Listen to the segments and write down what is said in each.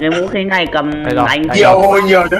cái vũ khí này cầm Đây rồi, đánh đây nhiều hồi nhiều nữa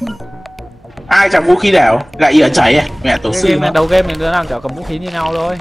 ai chẳng vũ khí đẻo lại ỉa chảy à? Mẹ tổ sư này nó đầu game mình đứa nào chả cầm vũ khí như nhau thôi.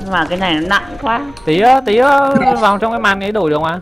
Nhưng mà cái này nó nặng quá. Tí á tí á vào trong cái màn ấy đổi được mà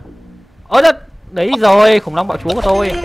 ôi đất đấy rồi khủng long bạo chúa của tôi.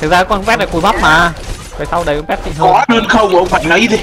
Thực ra con pet này cùi bắp mà. Cái sau đấy con pet xịn hơn. có đơn không của ông phải lấy đi.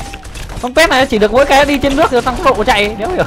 Con pet này chỉ được mỗi cái đi trên nước rồi tăng tốc độ chạy đéo hiểu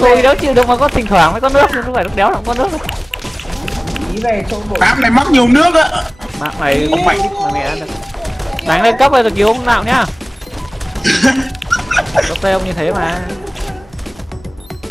tôi đéo chịu được mà có thỉnh thoảng mới có nước nhưng không phải lúc đéo là không có nước. Đâu. ý về trong bộ. Tám này mắc nhiều nước á. Mạng này Ông mạnh. mà mẹ được. Đánh lên cấp rồi được cứu ông nào nhá. Cấp tê ông như thế mà.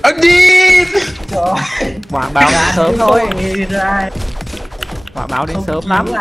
Ơ đi. Trời quả báo đến sớm. Thôi Nghĩ ra. Quả báo đến không sớm lắm.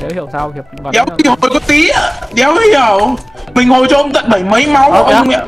nếu hiểu sao hiệp bắn đéo hiểu có tí á. Đéo hiểu mình ngồi cho ông tận bảy mấy máu Ờ, ông kìa. mẹ.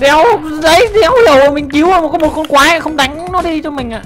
Đéo đấy đéo hiểu mình cứu mà có một con quái không đánh nó đi cho mình ạ.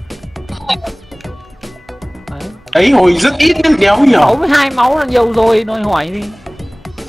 Đấy ấy hồi rất ít nhưng đéo hiểu với hai máu là nhiều rồi nói hỏi đi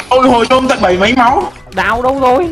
ôi hồi cho ông tận bảy mấy máu. Đào đâu rồi?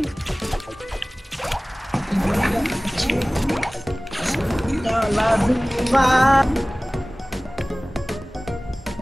là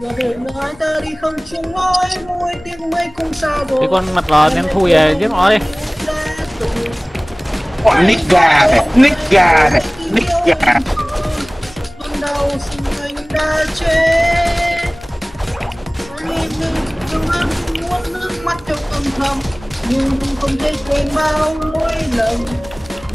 Giờ để nói ta đi không chung nói Môi tiếng mây cũng xa rồi cái con mặt lò đen thui này giết nó đi. bọn nick gà này nick gà này nick gà. Ban đầu sinh anh đã chết Anh đừng trong mắt muốn nước mắt trong âm thầm. Nhưng không thể quên bao lỗi lầm.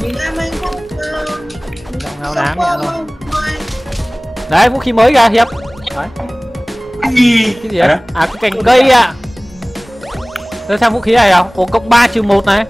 Nhìn em anh không ngờ Giọng ngáo đáng nhỉ thôi đấy vũ khí mới kìa hiệp. Đấy gì? Cái gì đấy à cái cành cây ạ. Tôi xem vũ khí này nào có cộng 3 trừ một này.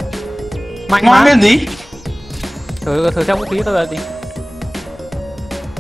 Mạnh quá. lên gì? Thử thử xem vũ khí tôi là gì?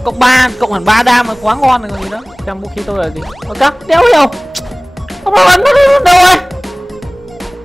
Cộng 3 cộng hẳn 3 đam mà quá ngon rồi còn gì nữa. Xem vũ khí tôi là gì? Ok đéo hiểu. Ông nào ấn mất đâu rồi.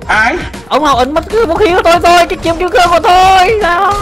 Ai? Ông nào ấn mất cái vũ khí của tôi rồi cái kiếm kim cương của tôi. Rồi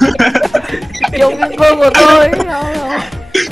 kim cương của tôi.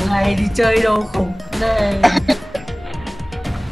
Ngày đi chơi đâu khủng này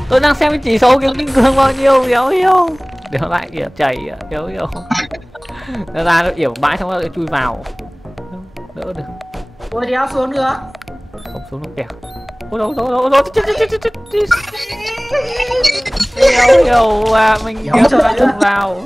tôi đang xem cái chỉ số kiếm kim cương bao nhiêu đéo hiểu đéo lại kìa chảy đéo hiểu nó ra nó yểm bãi xong nó lại chui vào. Đỡ được. Ôi đéo xuống nữa không xuống nó kẹo. Ôi đâu đâu đâu đâu chết chết chết chết chết hiểu hiểu à mình không vào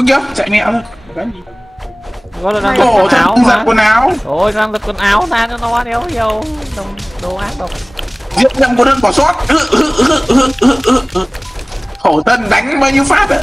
ơ kìa chạy mẹ thôi cái gì là đang giật quần áo giặt mà quần áo. Ôi đang giật quần áo ra cho nó đéo hiểu đồ, đồ ác độc. Diệp nhầm có đơn bỏ sót. Hổ tân đánh bao nhiêu phát ạ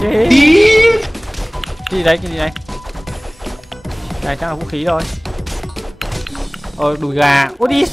Chết. Cái gì đấy cái gì đấy này chắc là vũ khí thôi ôi đùi gà ôi đi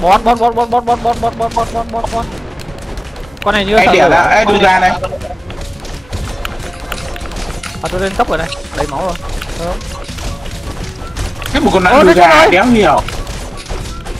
bot bot bot bot bot bot bot bot bot bot bot bot bot con này như sợ ai Con đùi này- gà này à tôi lên cấp rồi đây đầy máu rồi không? Cái một con nãng đùi gà rồi. đéo hiểu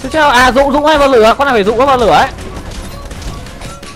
Thế chứ à dụ dụ hay vào lửa con này phải dụ nó vào lửa ấy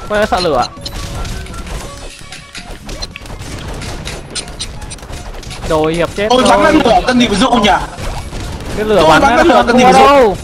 con này sợ lửa rồi hiệp chết Ôi bắn ra lửa cần gì phải dụ nhỉ? Cái lửa Tôi bắn ra lửa cần gì phải dụ.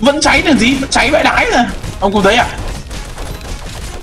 Vẫn cháy là gì, vẫn cháy vãi đái rồi. Ông không thấy à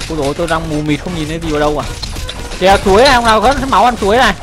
ôi dồi tôi đang mù mịt không nhìn thấy gì vào đâu à. Kìa chuối này ông nào có máu ăn chuối này.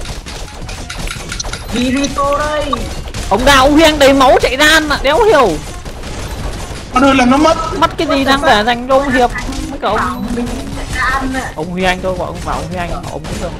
Kirito đây. Ông nào ông huyên đầy máu chạy ra ăn ạ đéo hiểu. Con ơi là nó mất. Mất cái gì đang để dành cho ông hiệp? Mấy cả ông ông huy anh tôi gọi ông bảo ông huy anh ông cũng được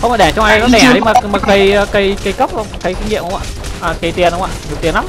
không phải để cho ai nó đẻ đi mà mà cây cây cây cấp không? Cây kinh nghiệm không ạ? À cây tiền không ạ? Được tiền lắm.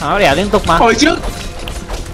À, nó đẻ liên tục mà. Hồi trước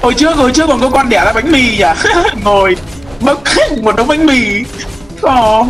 Hồi trước, hồi trước còn có con đẻ ra bánh mì nhỉ? Ngồi bốc một đống bánh mì. Ồ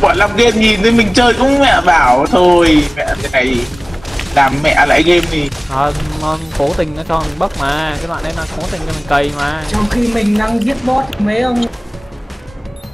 Bọn làm game nhìn thấy mình chơi cũng mẹ bảo Thôi mẹ cái này Làm mẹ lại game thì à, cố tình nó cho mình bốc mà. Cái đoạn đấy là cố tình cho mình cày mà. Trong khi mình đang giết boss thì mấy ông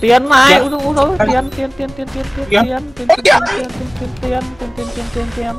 tiền Dạ. úi dồi, úi dồi, tiền tiền tiền tiền tiền tiền Dạ. tiền tiền tiền Ôi tiền tiền tiền tiền tiền tiền tiền tiền tiền tiền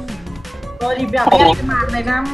rồi thì bèo biết cái màn này năm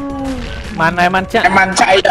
màn này màn chạy chạy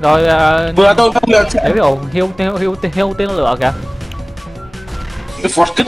rồi uh, vừa tôi không được đấy biểu hiêu hiêu hiêu hiêu tên lửa kìa phọt cứt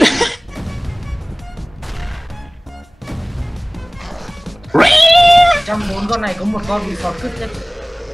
trong bốn con này có một con bị phọt cứt nhất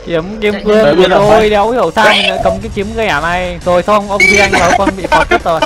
kiếm kiếm cương rồi thôi đéo hiểu sao mình cầm cái kiếm ghẻ này. Rồi xong ông vi anh bảo con bị phọt cứt rồi.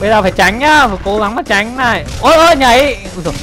Bây giờ phải tránh nhá phải cố gắng mà tránh này. Ôi ôi nhảy. Ui dồi,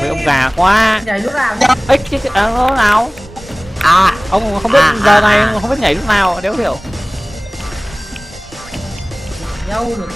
với ông già quá. Nhảy lúc nào ích chứ à, nó nào? À. Ông không biết À, giờ à, này à. không biết nhảy lúc nào đéo hiểu. Nhau được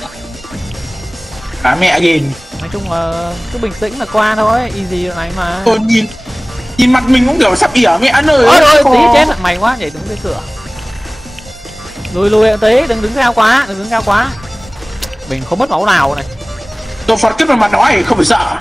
à mẹ ghiền. Nói chung là cứ bình tĩnh là qua thôi easy rồi này mà. Tôi nhìn nhìn mặt mình cũng kiểu sắp ỉa mẹ ơi ôi Khó. tí chết mày quá nhảy đúng cái cửa. Lùi lùi tí đừng đứng cao quá đừng đứng cao quá. Mình không mất máu nào này. Tôi phọt cứt vào mặt nói không phải sợ.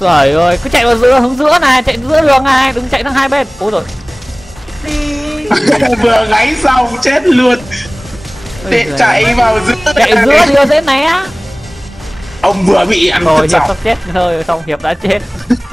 Trời ơi cứ chạy vào giữa hướng giữa này chạy giữa đường này đừng chạy sang hai bên. Ôi rồi đi. Vừa gáy xong chết luôn. Để chạy vào giữa chạy giữa thì dễ né. Ông vừa bị ăn rồi hiệp sắp chết. Thôi xong hiệp đã chết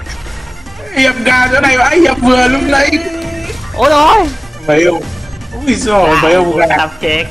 hiệp gà chỗ này vãi hiệp vừa lúc nãy. Ôi rồi. Mấy ông ui rồi mấy ông gà. sắp chết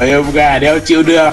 mấy ông gà đeo chịu được.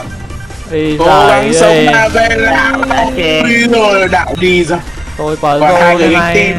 Cố gắng sống là về lão đi rồi đạo đi rồi. Tôi bờ Còn hai người này tim.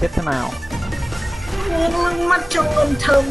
chết thế nào. Mắt trong âm thầm.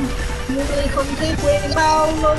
Người không thể quên bao nỗi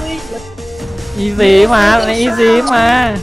easy mà này easy mà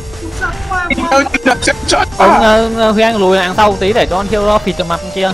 ông uh, huy anh lùi lại đằng sau tí để cho con thiêu nó phịt vào mặt con kia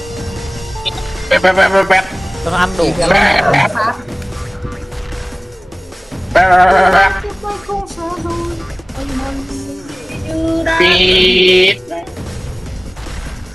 bẹt bẹt bẹt bẹt cho nó ăn đủ. Bẹt bẹt bẹt bẹt bẹt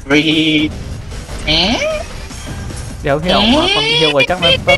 Vịt É đéo hiểu mà con thiêu rồi chắc nó nó-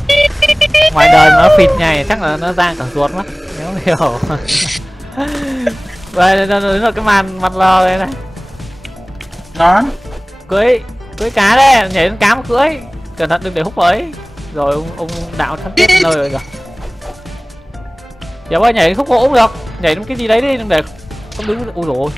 ngoài đời nó phịt nhảy chắc là nó ra cả ruột mất đéo hiểu đây nó nó cái màn mặt lờ đây này. Nó cưới cưới cá đây nhảy lên cá mà cưới. Cẩn thận đừng để hút ấy. Rồi ông, ông đạo thắt chết nơi rồi kìa. Dạ ơi nhảy khúc gỗ cũng được. Nhảy đến cái gì đấy đi đừng để không đứng. Ui rồi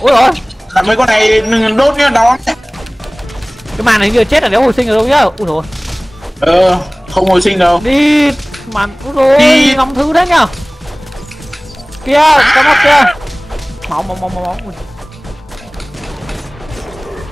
ui rồi Là mấy con này đừng đốt nhá đón cái màn này vừa chết là đéo hồi sinh được đâu nhá. Ui rồi Ờ Không hồi sinh đâu. Đi màn ui rồi Đi. ngắm thứ đấy nhá kia con mắt kia máu máu máu máu máu.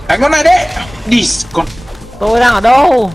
Đánh con này đấy. Đi con. Tôi đang ở đâu?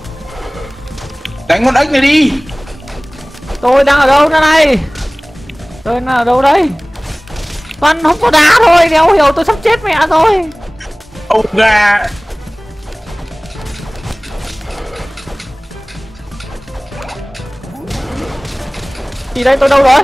Đánh con ếch này đi. Tôi đang ở đâu đây? Này tôi đang ở đâu đây? Toàn không có đá thôi. Đéo hiểu tôi sắp chết mẹ rồi. Ông gà. Thì đây tôi đâu rồi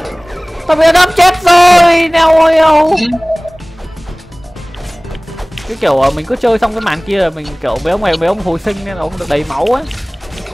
tôi bị đâm chết rồi đéo hiểu cái kiểu ờ, mình cứ chơi xong cái màn kia là mình kiểu mấy ông này mấy ông hồi sinh nên là ông được đầy máu ấy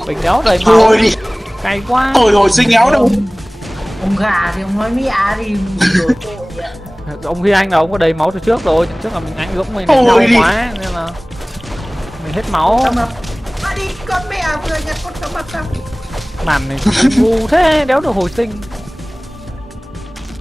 mình đéo đầy máu. Thôi đi. Cay quá. Thôi hồi sinh éo đâu. Ông gà thì ông nói thì đổi tội ạ. ông Huy Anh là ông có đầy máu từ trước rồi trước là mình anh gốc mình đau quá nên là mình hết máu. Tao mập à đi con mẹ vừa nhặt con tao mập xong. Màn này ngu thế đéo được hồi sinh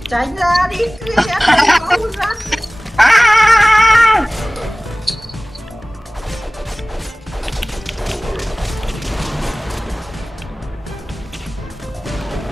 tránh ra đi. À!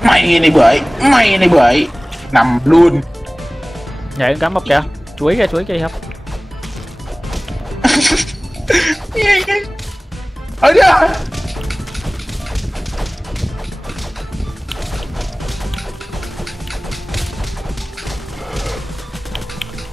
Mày này bưởi Mày này bưởi Nằm luôn. Nhảy cắm mập kìa. Chuối kìa chuối kìa hấp Ở đây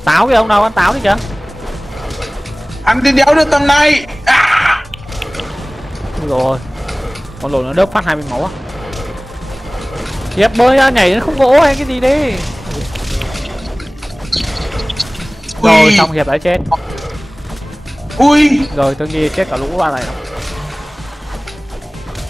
táo kìa ông nào ăn táo đi kìa. Ăn cái đéo được tầm này. À! Rồi. Con lồn nó đớp phát hai bên máu á. Hiệp bơi ra nhảy đến khúc gỗ hay cái gì đi. Rồi xong Hiệp đã chết. Ui. Rồi tôi nghĩ chết cả lũ ba này. Rồi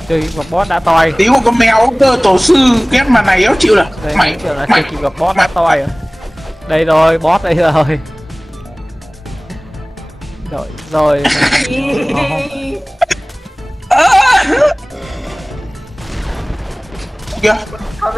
Chơi gặp boss đã toi. Tí một con mèo cơ tổ sư ghét mà này éo chịu được Đây Mày Mày chơi gặp boss đã toi rồi Đây rồi boss đây rồi. Rồi rồi. Kìa Thôi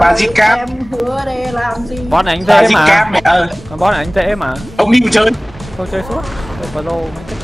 Bà Di Cáp. Em hứa để làm gì? Boss này anh dễ mà. Cam mẹ ơi. Boss này anh dễ mà. Ông đi mà chơi. Tôi chơi suốt. Tôi mấy cái.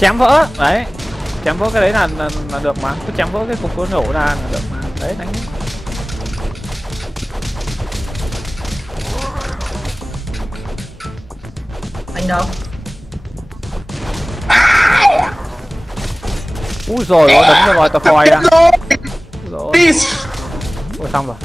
Chém vỡ. Đấy Chém vỡ cái đấy là, là, là được mà. Cứ chém vỡ cái cục cuốn nổ ra là được mà. Đấy đánh. Anh đâu? Úi rồi nó đấm cho rồi tao phòi ra. rồi. Ôi xong rồi.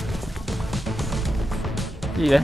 Gì đấy?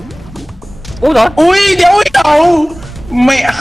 Úi rồi ui đéo đầu mẹ.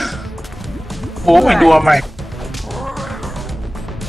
Bố mày đùa mày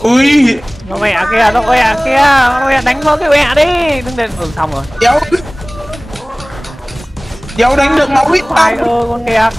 ui. Nó mẹ kia, nó mẹ kia Nó mẹ đánh vỡ cái mẹ đi. Đừng để... Ừ xong rồi. Đéo. Đéo đánh được máu ít Ai tao ơ con kìa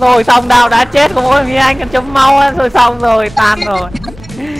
Rồi xong đào đã chết của mỗi người. Anh cần chấm máu á. Rồi xong rồi tan rồi.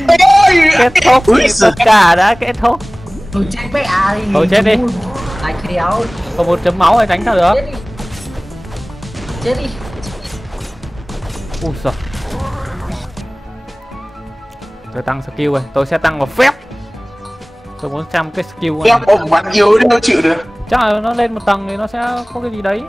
Ôi. Kết thúc. Ui thì tất cả đã kết thúc. Tôi chết mẹ đi. Thôi chết đi. Ai khéo. Còn một chấm máu thì đánh sao được? Chết đi. Chết đi. Ui giời Tôi tăng skill rồi, tôi sẽ tăng vào phép. Tôi muốn trăm cái skill em ổng bắn yếu đâu chịu được. Chắc là nó lên một tầng thì nó sẽ có cái gì đấy.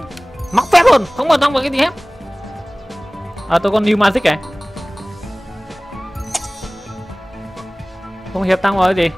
Mắc phép luôn, không còn tăng vào cái gì hết. À tôi còn new magic này Không hiệp tăng vào cái gì?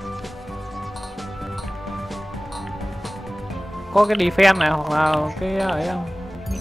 Có cái defense này hoặc là cái ấy không?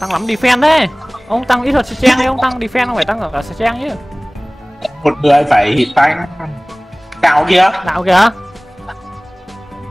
Tăng lắm defense đấy. Ông tăng ít thuật strength đi, ông tăng defense không phải tăng cả strength chứ một người phải hit banh đảo kìa. Đạo kìa.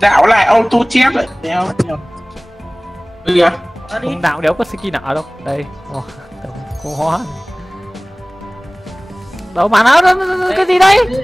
Đảo lại auto chép vậy đéo kìa Không? Đạo đéo có skin nào đâu. Đây. Tưởng cô hóa. Đâu mà nó, nó, nó, nó cái gì đây? Đi.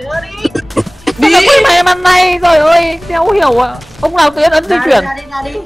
Đi. Cái mày màn này. Rồi ơi Đéo hiểu ạ. Ông nào tuyến ấn di Ra đi, chuyển? Ra đi ra đi.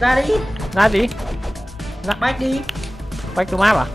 Ra đi. Ra gì Back đi. Back to map à?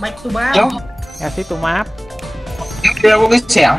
Back to bar Exit to map đéo có cái xẻng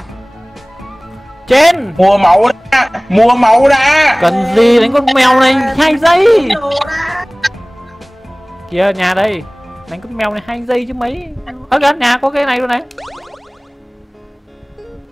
Trên! Mua máu đã. Mua máu đã. Cần gì đánh con mèo này? Hai giây! Kìa nhà đây. Đánh con mèo này hai giây chứ mấy. Ơ kìa nhà có cái này luôn này.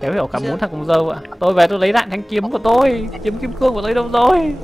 Đéo hiểu cả muốn thằng cùng dâu ạ. Tôi về tôi lấy lại thanh kiếm của tôi. Kiếm kim cương của tôi đâu rồi?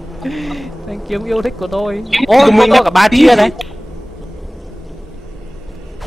Thanh kiếm yêu thích của tôi. Ôi của có, cả ba chia đấy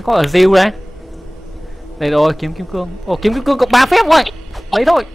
Có cả diêu đấy Đây rồi kiếm kim cương. Ồ kiếm kim cương cộng ba phép rồi. Lấy thôi.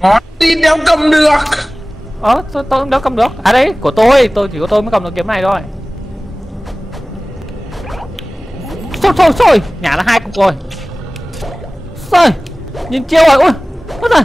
Ngon đi đéo cầm được. Ờ tôi, tôi đâu cầm được. À đấy của tôi. Tôi chỉ có tôi mới cầm được kiếm này thôi. Thôi thôi thôi Nhà nó hai cục rồi. Rồi Nhìn chiêu rồi. Ui Mất rồi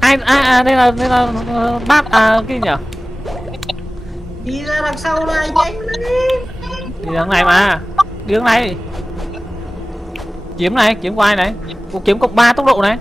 Ai à, à đây là đây là uh, bát à cái gì nhỉ? Đi ra đằng sau này nhanh lên. Đi hướng này mà. Đi hướng này kiếm này kiếm của ai này? Cô kiếm cộng 3 tốc độ này.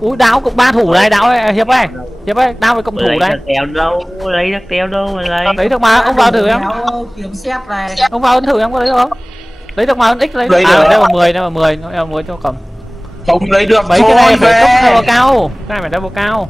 Ui đáo cộng 3 thủ này đáo ơi, hiệp ơi hiệp ơi đao với cộng thủ được téo đâu lấy được téo đâu mà lấy. Lấy được mà ông vào thử em. Kiếm xếp này. Ông vào ấn thử em có lấy được không? Lấy được mà ấn x lấy Lấy à được. đây là 10 đây là 10 nó là 10 cho cầm. Không lấy được mấy cái này phải cấp level cao. Cái này phải level cao.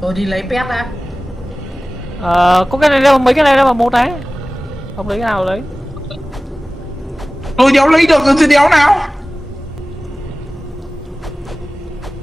Tôi đi lấy pet ra ờ có cái này level mấy cái này level một đấy. Ông lấy cái nào lấy tôi đéo lấy được cái gì đéo nào?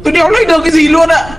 Tôi đéo lấy được cái gì luôn ạ?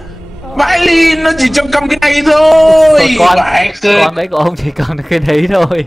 Vãi ly nó chỉ trong cầm cái này thôi. Ôi, con Vãi con đấy của ông chỉ còn cái đấy thôi.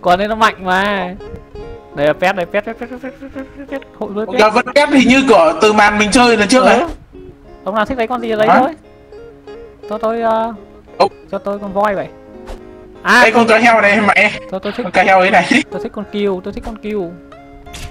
Con đấy nó mạnh mà. Đây là pet đây pet pet pet pet pet pet hội với pet là vẫn dạ pet. hình như của từ màn mình chơi lần trước ừ. đấy. Ông nào thích lấy con gì lấy thôi. Cho tôi uh, ông. cho tôi con voi vậy à đây con cá heo này mẹ tôi tôi thích con cá heo ấy này. Tôi thích con kill tôi thích con kill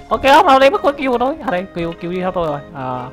ok ông nào lấy mất con của tôi à đây kill kill đi theo tôi rồi. À.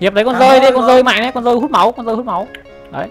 Hiệp lấy con À, rơi đi con rơi mạnh đấy con rơi hút máu con rơi hút máu. Đấy.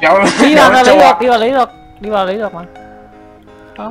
Đéo đi vào là lấy được ạ. đi vào lấy được đi vào lấy được mà.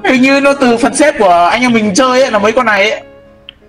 Hình như nó từ phần xếp của anh em mình chơi ấy là mấy con này ấy.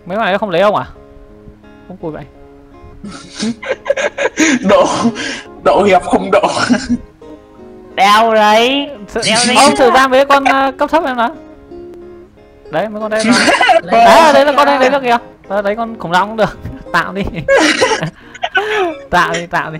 Mấy con này nó không lấy ông à? Không cùi vậy. Độ độ hiệp không độ đeo đấy. Đeo đi. ông thử ra với con ờ, cấp thấp em nào đấy mấy con đây nó Lấy à đấy là con đây đấy là kìa. Ờ, đấy con khủng long cũng được. Tạo đi. Tạo đi tạo đi.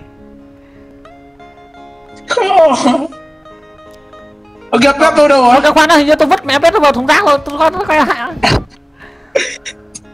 Ok phép tôi đâu rồi cái khoan đó hình như tôi vứt mẹ nó vào thùng rác rồi. Tôi con nó quay lại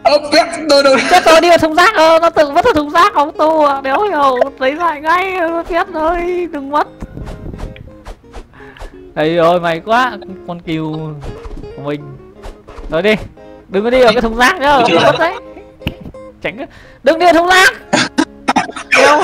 Ơ, biết, tôi đâu chết rồi đi vào thùng rác ờ nó tự vứt vào thùng rác ông tu à. Đéo hiểu lấy lại ngay ờ, chết ơi đừng mất đây rồi mày quá. Con kiều của mình. Rồi đi. Đừng có đi vào cái thùng rác nhá mất đấy. Tránh đừng đi vào thùng rác. Hiểu.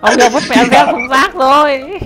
ông giờ vứt mẹ ra thùng rác rồi.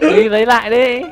Đi lấy lại đi.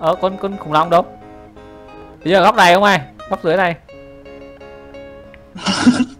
Ờ con con khủng long đâu? Bây giờ góc này không ai? Góc dưới này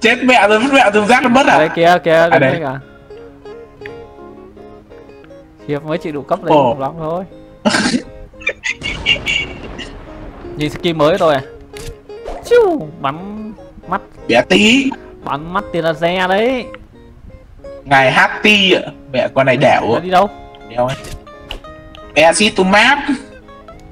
Chết mẹ rồi, vứt mẹ thùng rác nó mất à? kia kia đừng đây. đây cả hiệp mới chịu đủ cấp lên khủng long thôi nhìn skin mới rồi à Chiu, bắn mắt Bé tí. bắn mắt tiền là xe đấy Ngài Happy ạ. Mẹ con này đẻo ạ. đi đâu Đéo ấy. Exit to map.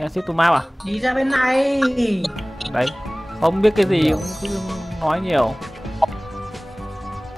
Exit to map à đi ra bên này đấy không biết cái gì cũng cứ nói nhiều.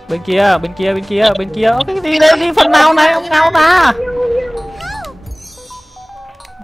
Bên kia bên kia bên kia bên kia. Ơ, cái gì đây? Đi phần nào này? Ông nào ta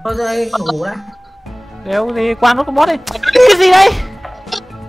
thôi đây ngủ đây đéo gì? Qua nút con boss đi. Cái gì đây?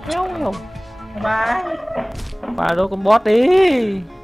Đéo hiểu. Bye. Qua đâu con boss đi.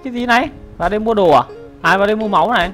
Cái gì này? Vào đây mua đồ à? Ai vào đây mua máu này?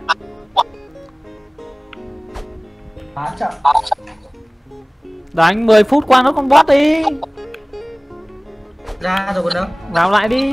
Đánh 10 phút qua nút con boss đi ra rồi còn đâu. Vào lại đi.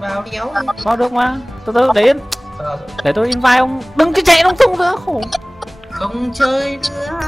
Vào kéo. Vào được mà. Từ từ để Ờ, để tôi invite ông. Đừng cái chạy lung tung nữa khổ. Không chơi nữa.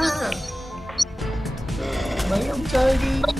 Mấy ông chơi đi.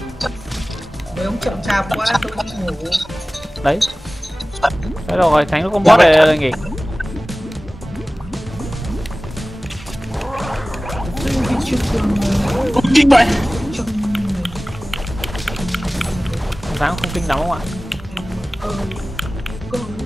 Mấy ông chậm chạp quá tôi đi ngủ. Đấy. Đấy rồi tránh con boss để nghỉ kinh vậy. Dáng không kinh lắm không ạ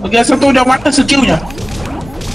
Ok, sao tôi đâu bắn skill nhỉ?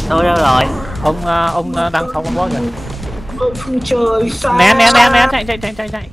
tôi đâu rồi ông à, ông à, đang xong con boss rồi trời xa né né né né chạy chạy chạy chạy chạy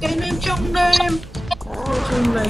tên em trong đêm này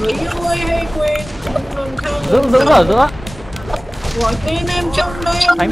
người yêu ơi hay quên giữ giữ ở giữa gọi tên em trong đêm đánh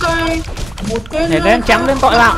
cay một tên lên, chém lên tội vào.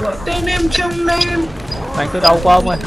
Gọi tên em trong đêm. Đánh từ đầu qua ông ơi.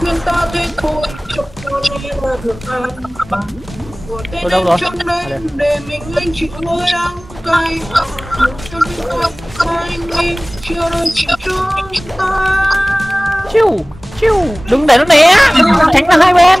Khuyên ta thế thôi cho con em là được an bằng gọi tên em trong để mình anh chịu nỗi đắng cay. Cho những anh anh chưa chịu ta. Chiu chiu. Đừng để nó né. Đừng tránh sang hai bên.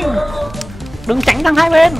Đừng tránh sang hai bên.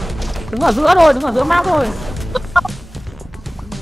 Đứng ở giữa thôi đứng ở giữa map thôi.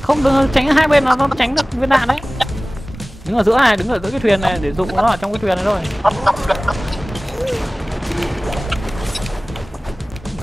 Không đừng tránh hai bên nó nó tránh được viên đạn đấy đứng ở giữa này, đứng ở giữa cái thuyền này, để dụ nó ở trong cái thuyền này thôi.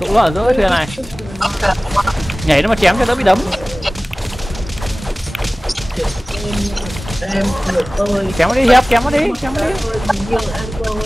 Dụ nó ở giữa cái thuyền này. Nhảy nó mà chém cho đỡ bị đấm. Em của chém nó đi, hiệp, chém nó đi, chém nó đi.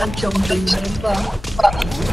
Mình chồng tình em và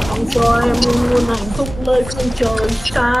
Ông cho em luôn luôn hạnh phúc nơi phương trời xa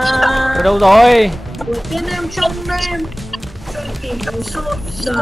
ở đâu rồi? Của tiên em trong đêm Tôi tìm thằng sốt xa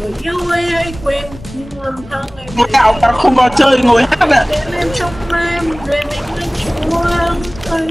Người yêu ấy hãy quên Nhưng năm tháng em Một đạo mà không vào chơi ngồi hát ạ. Tiên em trong đêm Để mình anh chịu em tay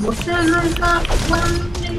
Một thế giới khác quên đi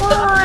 có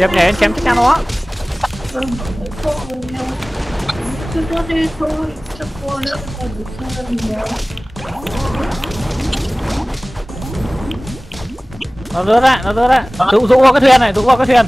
em nhảy lên chém chắc chắn Cứ có đi thôi Chắc qua nữa còn được hơn nhiều nó rớt đấy nó rớt đấy dụ dụ vào cái thuyền này, dụ vào cái thuyền.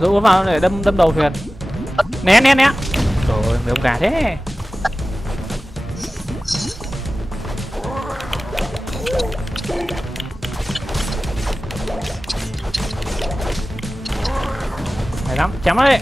Dụ vào để đâm đâm đầu thuyền. Né né né. Rồi mấy ông gà thế. Hay lắm, chém nó đi.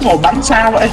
Ngồi bắn sao vậy?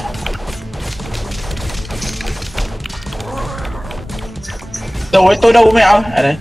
Đâu ấy, tôi đâu mẹ ơi? Ở đây.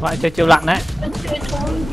gọi chơi chiều lặn đấy.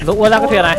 Dụ ra cái thuyền này.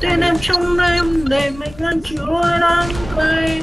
Tên em trong đêm để mình ăn chịu lối đắng cay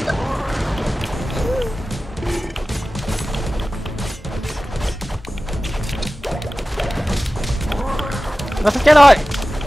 nó sắp chết rồi.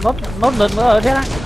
Nốt nốt lượt nữa ở thế này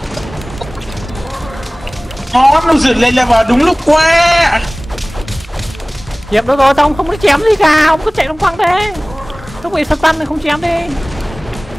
ngon nó dừng lên level đúng lúc quá. Dẹp được rồi, tao không có chém gì cả, không có chạy đồng quăng thế. Lúc bị stun thì không chém đi.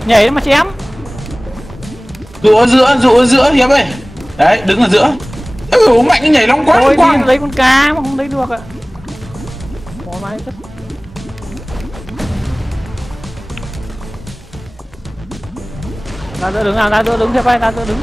Nhảy nó mà chém. Dụ ở giữa dụ ở giữa hiệp ơi. Đấy đứng ở giữa. Ừ mạnh nhảy long quá Ôi long đi quá lấy con cá mà không lấy được ạ. Bỏ máy rất Ra giữa đứng nào, ra giữa đứng thiệp ơi, ra giữa đứng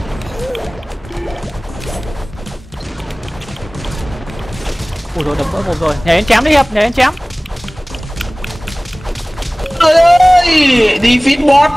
Ui rồi đập vỡ một rồi, nhảy lên chém đi hiệp, nhảy lên chém. Trời ơi! Đi feed bot.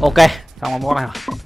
Ok, xong rồi boss này rồi.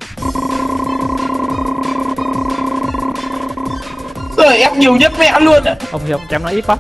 Rồi ép nhiều nhất mẹ luôn ạ. Ông hiệp chém nó ít quá.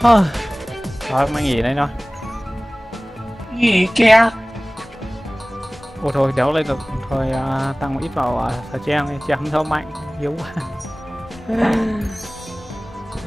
Thôi, mày nghỉ đây thôi. ý, keo Ôi thôi, đéo lên được. Thôi à, tăng một ít vào uh, thời trang đi, chém thơm mạnh, yếu quá.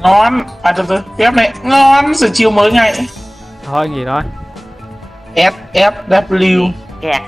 Ngon. À từ từ ép này. Ngon sự chiều mới ngay Thôi nghỉ thôi. F F W. Kẹt.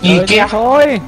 Gì keo Thôi